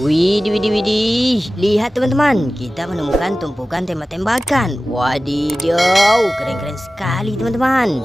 Widih, widih, widih. Lihat teman-teman, kita menemukan tumpukan tembak-tembakan. Wadidaw, keren-keren sekali teman-teman.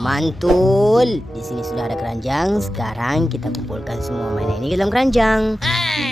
Mantul. Di sini sudah ada keranjang. Sekarang kita kumpulkan semua mainan ini ke dalam keranjang.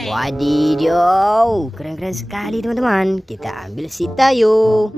Wadidaw, keren-keren sekali teman-teman. Kita ambil si Tayo.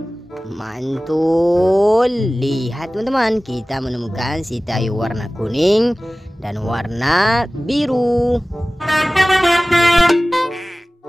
Mantul. Lihat teman-teman, kita menemukan si Tayo warna kuning dan warna biru.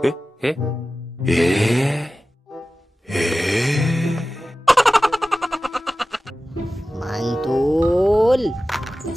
Eh? Eh? Eh? Mantul.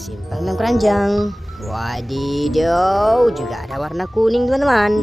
Kita simpan dalam keranjang. Wadidaw, juga ada warna kuning teman-teman.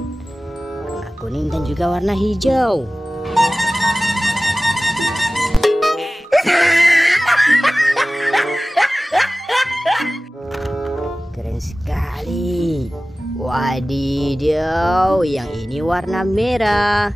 Warna kuning dan juga warna hijau. Keren sekali. Wadidaw, yang ini warna merah.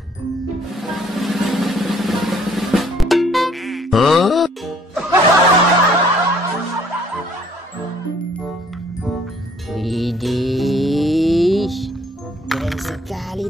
Widih,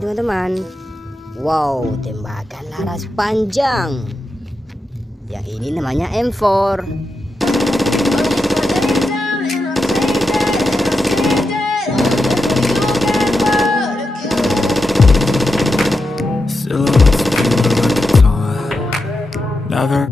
teman-teman. Wow, tembakan laras panjang. Yang ini namanya M4. Silhouettes pure like a taunt. Never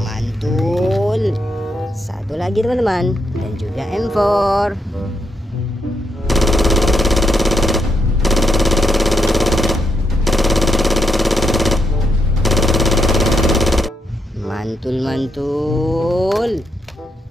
Mantul. Satu lagi teman-teman dan juga M4. Mantul mantul.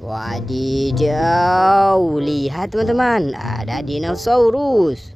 Wadidaw, lihat teman-teman, ada dinosaurus.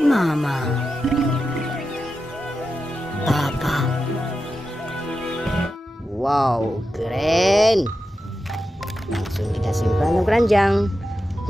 Mama. Papa. Wow, keren. Langsung kita simpan dalam keranjang.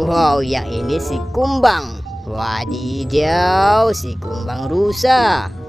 Wow, yang ini si kumbang. Wadidaw, si kumbang rusa.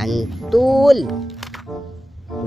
Mantul.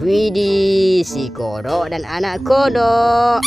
Widih, si kodok dan anak kodok.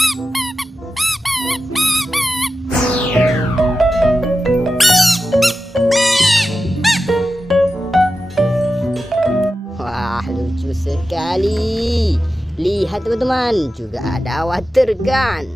Wah, lucu sekali. Lihat teman-teman, juga ada water gun.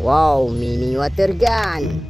Wow, mini water gun.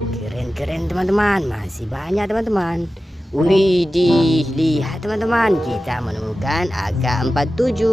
Keren-keren teman-teman, masih banyak teman-teman. Widih, lihat teman-teman, kita menemukan AK-47.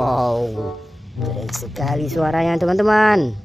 Wow, keren sekali suaranya teman-teman.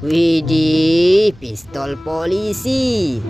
Widih, pistol polisi.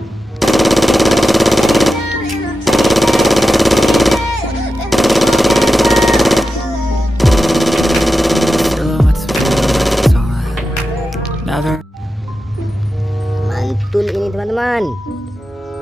Mantul ini teman-teman.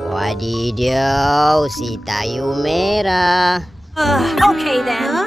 Wadidaw, si tayu merah. Okay then.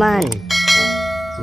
Teman-teman.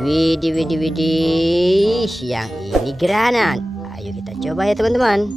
Widih, widih, widih. Yang ini granat. Ayo kita coba ya teman-teman.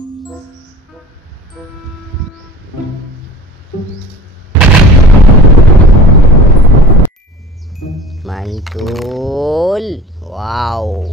Mantul. Wow.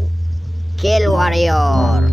Kill warrior.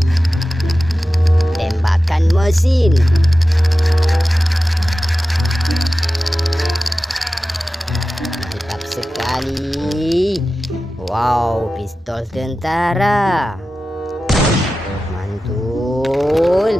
Tembakan mesin. sekali. Wow, pistol tentara. Mantul.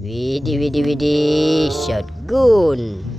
Widi, widi, widi. Shotgun.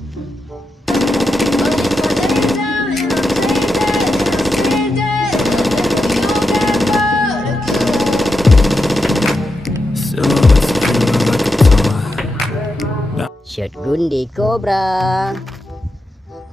Shotgun di Cobra. Cobra.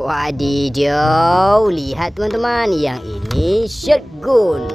Wadidaw, lihat teman-teman, yang ini shotgun.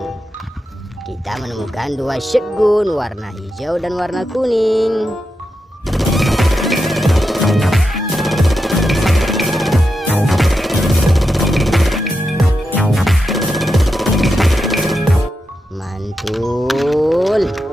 Kita menemukan dua shotgun warna hijau dan warna kuning. Mantul.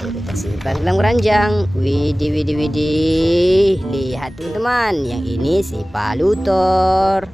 Ayo kita simpan dalam keranjang. Widih, widih, widih. Lihat teman-teman, yang ini si palutor.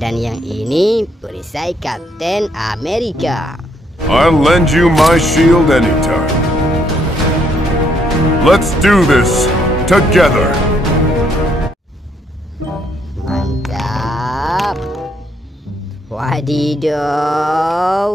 Dan yang ini perisai Kapten Amerika. I'll lend you my shield anytime. Let's do this together. Wadidaw.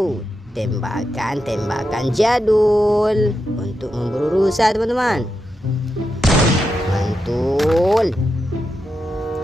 Tembakan-tembakan jadul untuk memburu rusa teman-teman. Mantul.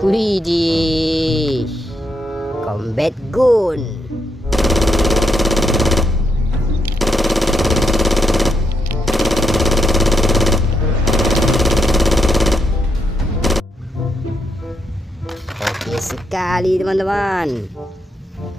Widih. Combat gun. Oke sekali teman-teman.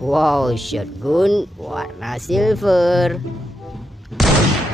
Wow, shotgun warna silver.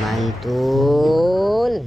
Mantul.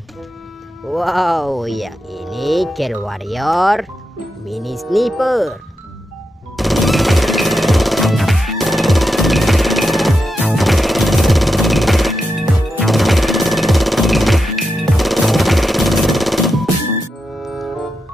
Wow, yang ini Kill Warrior mini sniper.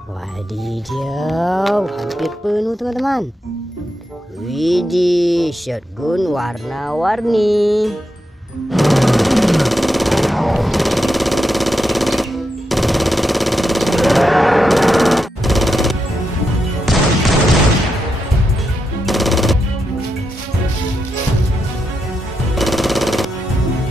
Wadidaw, hampir penuh teman-teman. Widih, shotgun warna-warni.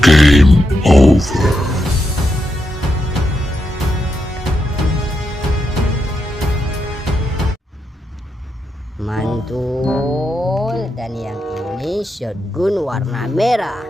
Game ini shotgun warna merah.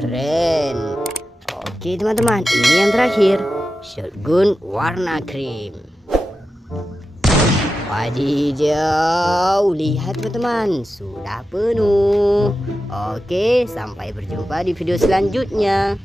Keren. Oke teman-teman, ini yang terakhir. Shotgun warna krim. Wadidaw, lihat teman-teman, sudah penuh. Oke, sampai berjumpa di video selanjutnya.